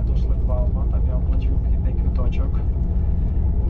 до шлагбаума, там я оплачу вхідний квіточок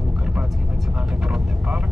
у Карпатський національний природний парк.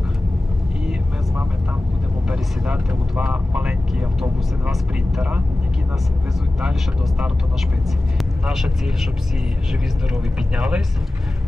І ми з вами там будемо пересідати у два маленькі автобуси, два спринтера, які нас везуть далі до старту на шпиці. Наша ціль, щоб всі живі здорові піднялись,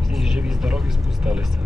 всі живі здорові спустилися.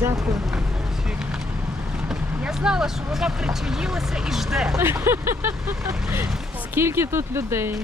Дякую. Я знала, що вона причаїлася і жде. Скільки тут людей?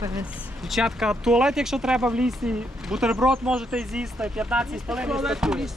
Капець. Дівчатка, туалет, якщо треба в лісі, бутерброд можете з'їсти, 15 хвилин і стартує.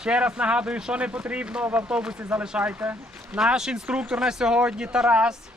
Ще раз нагадую, що не потрібно в автобусі залишайте. Наш інструктор на сьогодні Тарас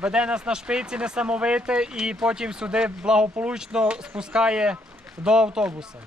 веде нас на шпиці несамовите і потім сюди благополучно спускає до автобуса.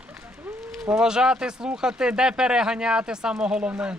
Поважати, слухати, де переганяти, саме головне.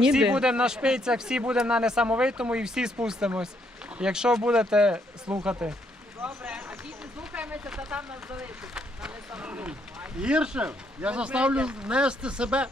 Всі будемо на шпицях, всі будемо на несамовитому і всі спустимось. Якщо будете слухати. Добре, а діти слухаємося, то там нас залишить. Гірше, я заставлю нести себе.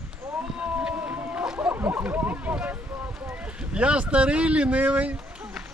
Я старий, лінивий,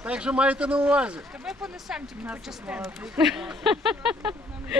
так що майте на увазі. Тебе понесемо тільки по частинах.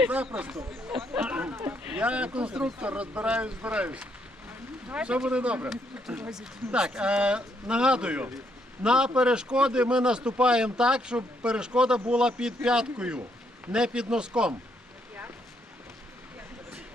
Запросто. Я конструктор, розбираюсь, збираюсь. Все буде добре. Так, е, нагадую, на перешкоди ми наступаємо так, щоб перешкода була під п'яткою, не під носком.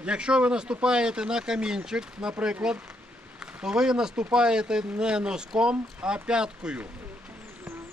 Якщо ви наступаєте на камінчик, наприклад, то ви наступаєте не носком, а п'яткою.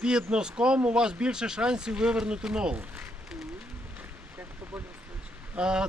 Під носком у вас більше шансів вивернути ногу.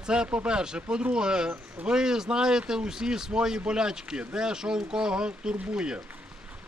Це по-перше. По-друге, ви знаєте усі свої болячки, де що у кого турбує.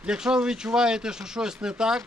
Якщо ви відчуваєте, що щось не так,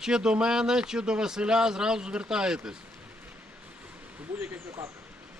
чи до мене, чи до Василя, зразу звертаєтесь.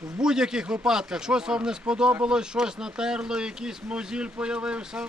В будь-яких випадках щось вам не сподобалось, щось натерло, якийсь мозіль появився.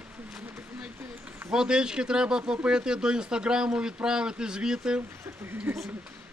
Водички треба попити, до інстаграму відправити звіти.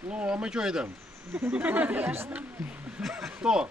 Ну, а ми чого йдемо? Хто?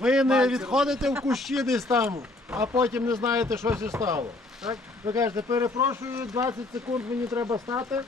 Ви не відходите в кущі десь там, а потім не знаєте, що зі стало. Так? Ви кажете, перепрошую, 20 секунд мені треба стати,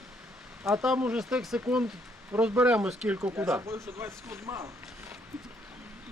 а там уже з тих секунд розберемо скільки куди.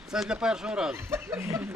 Це для першого разу.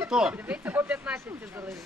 Хто? Дивіться, по 15 залишить.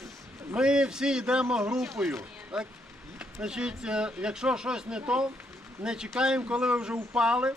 Ми всі йдемо групою. Так? Значить, е, якщо щось не то, не чекаємо, коли ви вже впали,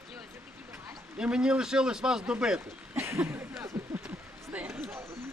і мені лишилось вас добити.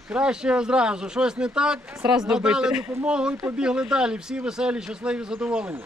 Краще зразу, щось не так, Зразу надали добити. допомогу і побігли далі. Всі веселі, щасливі, задоволені.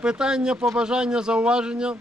Питання, побажання, зауваження?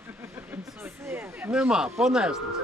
Нема, понеслись.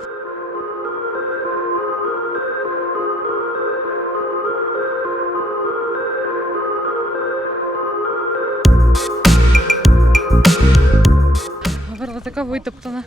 Говерла така витоптана.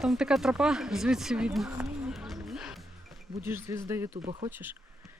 Там така тропа, звідси видно. Будеш звізда Ютуба, хочеш?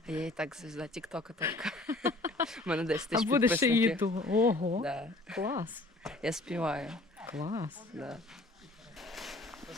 Я і так звізда Тіктока тільки. У мене 10 А тисяч будеш ще підписників. Ютуба. Ого, Да. клас, Я співаю. клас. Да.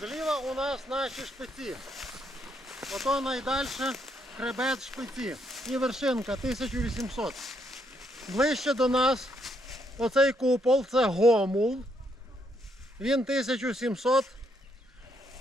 Зліва у нас наші шпиці. Ото найдальше хребет шпиці. І вершинка 1800. Ближче до нас оцей купол це гомул. Він 1700.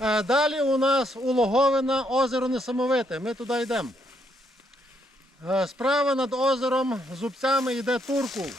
Е, Далі у нас улоговина озеро Несамовите. Ми туди йдемо. Е, Справа над озером зубцями йде Туркул.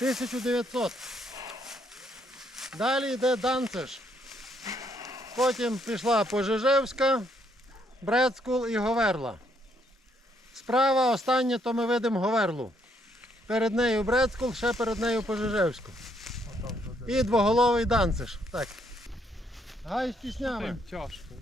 1900. Далі йде Данцеш. Потім пішла Пожежевська, Брецкул і Говерла. Справа останнє, то ми видимо Говерлу. Перед нею Брецкул, ще перед нею Пожежевську. І двоголовий Данциш. Так. Гай з піснями. Тяжко.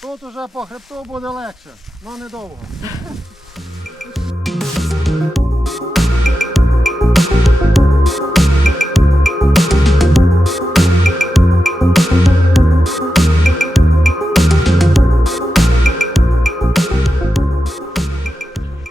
Тут уже по хребту буде легше, але недовго.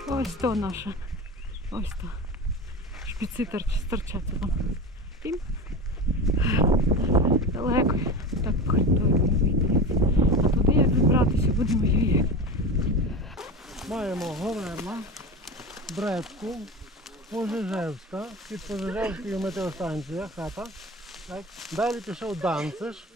Ось то наше. Ось то. Шпиці торч- торчаться там. Тім. Далеко. Так круто вийти. А туди як вибратися, будемо Брецкул, Пожежевська, під Пожежевською метеостанція, хата. Так. Далі пішов Данциш,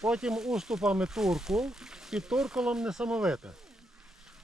потім уступами Туркул, під Туркулом несамовите.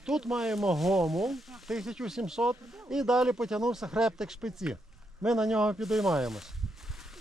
Тут маємо Гомул 1700 і далі потягнувся хребтик шпиці. Ми на нього підіймаємось.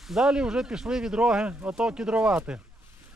Далі вже пішли від роги, ото кідровати.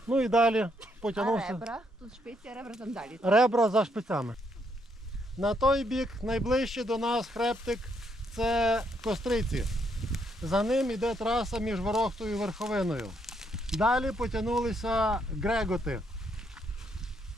Ну і далі потягнувся ребра? Тут шпиці, ребра там далі. ребра за шпицями. На той бік, найближче до нас хребтик, це Костриці. За ним йде траса між Ворохтою і Верховиною. Далі потягнулися Греготи.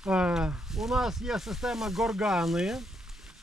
Е, у нас є система горгани.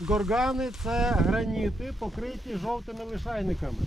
Горгани це граніти, покриті жовтими лишайниками.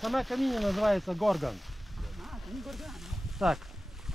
Саме каміння називається горган. Так.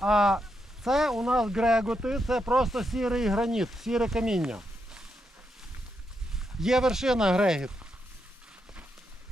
А це у нас греготи, це просто сірий граніт, сіре каміння. Є вершина Грегіт.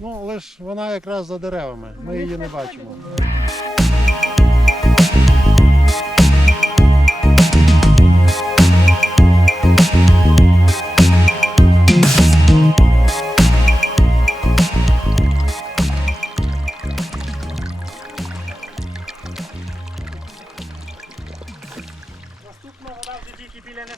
Ну, лише вона якраз за деревами. Ми її не бачимо.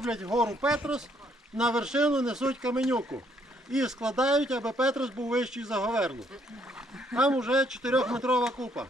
Всі, хто люблять гору Петрос, на вершину несуть каменюку. І складають, аби Петрос був вищий за Говерлу. Там уже 4-метрова купа.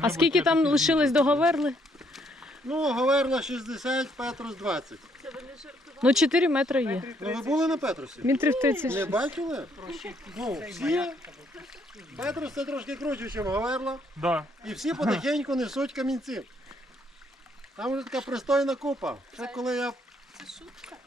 А скільки там лишилось до Говерли? Ну, Говерла 60, Петрос 20. Ну, 4 метри є. Ну ви були на Петросі? Метрів 30. Не бачили? Ну, всі. Петрос це трошки круче, ніж Говерла. Да. І всі потихеньку несуть камінці. Там вже така пристойна купа. Ще коли я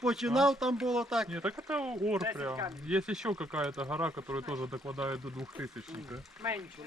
починав, там було так. Не, так это ор прям. Есть еще какая-то гора, которая тоже докладывает до 2000 да? Менше.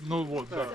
Ну вот, да.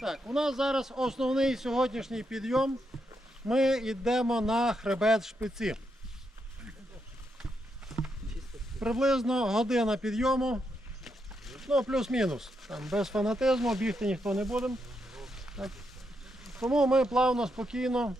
Так, у нас зараз основний сьогоднішній підйом. Ми йдемо на хребет шпиці. Приблизно година підйому. Ну, плюс-мінус. Без фанатизму, бігти ніхто не буде. Тому ми плавно, спокійно.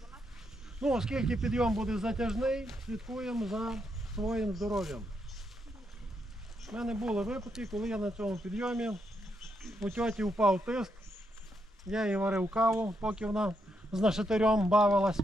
Ну, оскільки підйом буде затяжний, слідкуємо за своїм здоров'ям. У мене були випадки, коли я на цьому підйомі у тьоті впав тиск. Я їй варив каву, поки вона з нашатирем бавилась.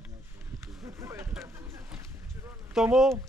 Тому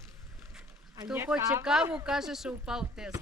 Хто хоче каву, каже, що впав тиск.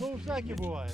ну, всяке буває.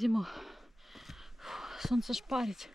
Ладно, Дімо. Сонце шпарить.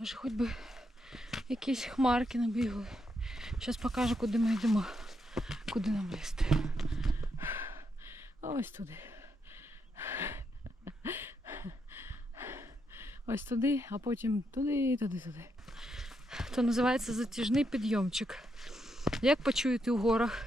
Аж хоч би якісь хмарки набігли. Зараз покажу, куди ми йдемо. Куди нам лізти. Ось туди. Ось туди, а потім туди, туди, туди. То називається затяжний підйомчик. Як почуєте у горах?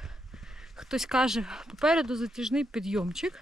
Хтось каже, попереду затяжний підйомчик.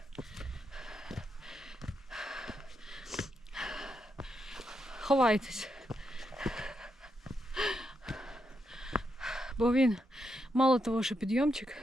Ховайтесь. Бо він мало того, що підйомчик,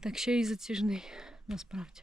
так ще й затяжний насправді.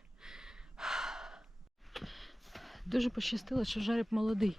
Дуже пощастило, що жереб молодий.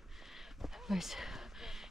Весь.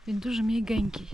Він дуже м'ягенький.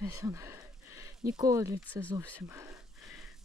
Весь він не колиться зовсім.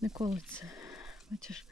Не колиться. Бачиш,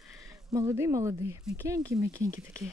молодий, молодий, м'якенький, м'якенький такий.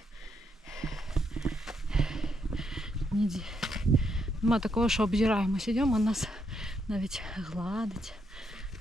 Ніді. Нема такого, що обдираємось. Ідемо, а нас навіть гладить.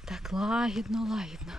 Так лагідно, лагідно.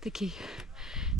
Такий.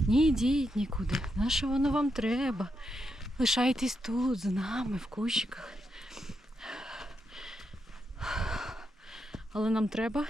Ні йдіть нікуди. На що воно вам треба? Лишайтесь тут з нами в кущиках. Але нам треба.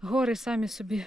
Гори самі собі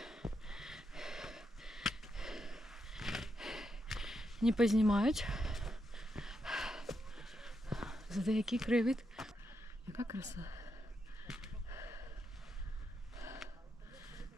не познімають. Зате який кривід. Яка краса.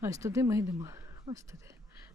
Ось туди ми йдемо. Ось туди.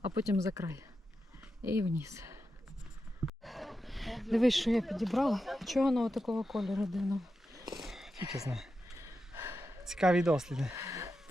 А потім за край. І вниз. Дивись, що я підібрала. Чого воно такого кольору дивного? Знає. Цікаві досліди.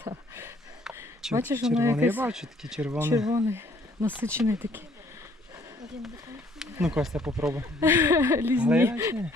Так. Чер- Бачиш, воно червоний. якесь Я бачу такі червоні. Червоний, насичений такий. Ну, Костя, попробуй. Лізні. Глина чи?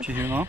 Чи гівно?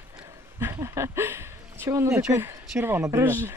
Чого воно Ні, таке чер- червона дивись. рижі?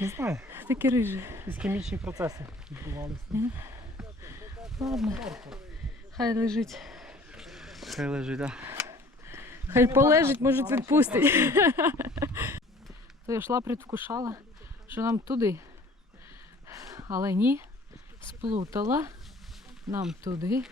Не знаю. Такі рижі. Якісь хімічні процеси відбувалися. Ладно. Хай лежить. Хай лежить, так. Хай полежить, може відпустить. То я йшла, предвкушала, що нам туди. Але ні, сплутала нам туди.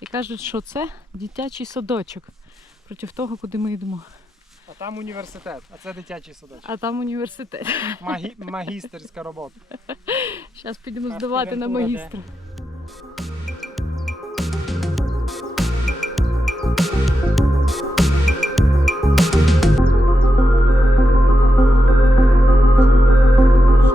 І кажуть, що це дитячий садочок проти того, куди ми йдемо. А там університет, а це дитячий садочок. А там університет. Магі... Магістерська робота. Зараз підемо здавати на магістра.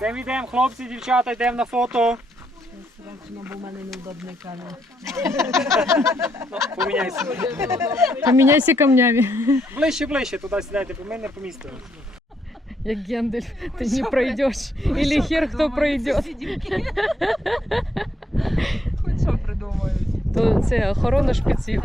Де ми йдемо, хлопці, дівчата, йдемо на фото. Ну, Поміняйся. Поміняйся камнями. Ближче, ближче туди сідайте, бо ми не помістили. Як Гендель, ти не пройдеш. Или хер хто пройде. Хоч що придумають. То це охорона шпиців.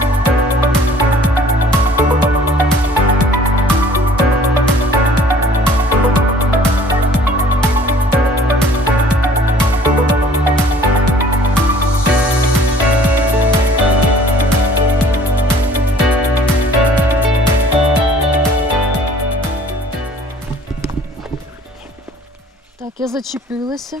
Так, я зачепилася.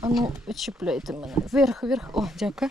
А ну, чіпляйте мене. Вверх, вверх. О, дякую.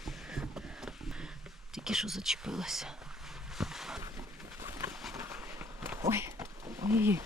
Тільки що зачепилася. Ой. Ой.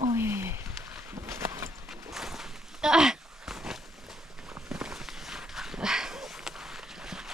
Ой. А!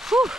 Фух.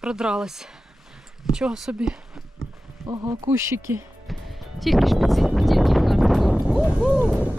Продралась. Чого собі? Ого, кущики. Тільки тільки камінь. Uhul!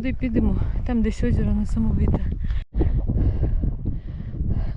Туди підемо. Там десь озеро несамовите.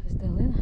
Ось долина.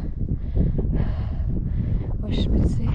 Ось шпиці.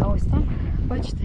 А ось там, бачите,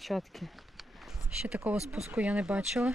дівчатки. Ще такого спуску я не бачила.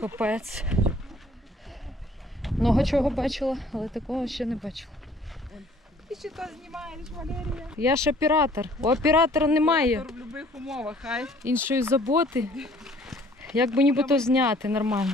Капець. Много чого бачила, але такого ще не бачила. Ти що то знімаєш, Валерія? Я ж оператор. У оператора немає В будь-яких умовах, хай. іншої заботи. Як би нібито зняти нормально.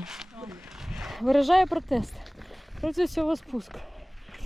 Виражаю протест проти цього спуску.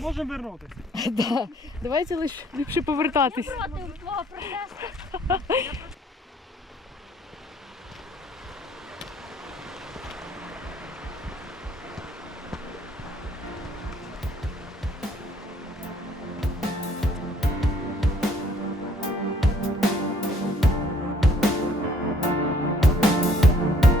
Можемо вернутися. Да. Давайте лише ліпше повертатись.